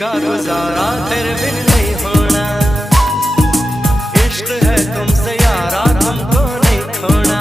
का गुजारा तेरे बिन नहीं होना। इश्क है तुमसे यारा, तुमको नहीं खोना।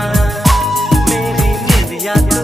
मेरी निविया तू,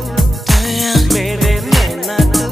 मेरे नैना तू,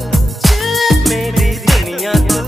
मेरी दुनिया तू,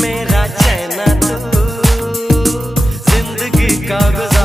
मेरा चैना तू। ज़िंदगी का गुजारा